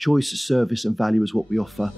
Choice, service, and value is what we offer.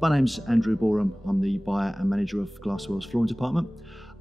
My name's Andrew Boreham. I'm the buyer and manager of Glasswell's flooring department.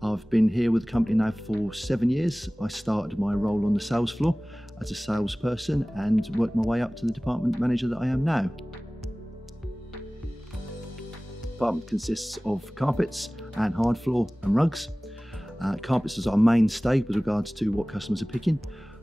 I've been here with the company now for seven years. I started my role on the sales floor as a salesperson and worked my way up to the department manager that I am now. The department consists of carpets and hard floor and rugs. Uh, carpets is our mainstay with regards to what customers are picking,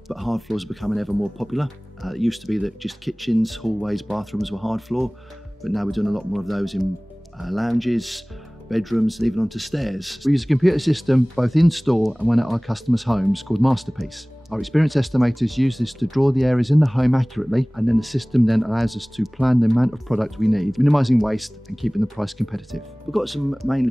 but hard floors are becoming ever more popular. Uh, it used to be that just kitchens, hallways, bathrooms were hard floor, but now we're doing a lot more of those in uh, lounges, bedrooms, and even onto stairs. We use a computer system both in store and when at our customers' homes called Masterpiece. Our experienced estimators use this to draw the areas in the home accurately, and then the system then allows us to plan the amount of product we need, minimising waste and keeping the price competitive. We've got some main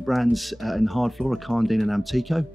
brands uh, in hard floor, Karndean and Amtico.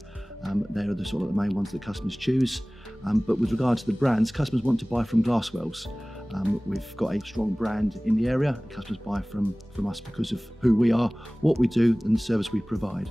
Um, they are the sort of the main ones that customers choose. Um, but with regard to the brands, customers want to buy from Glasswells. Um, we've got a strong brand in the area. Customers buy from, from us because of who we are, what we do, and the service we provide.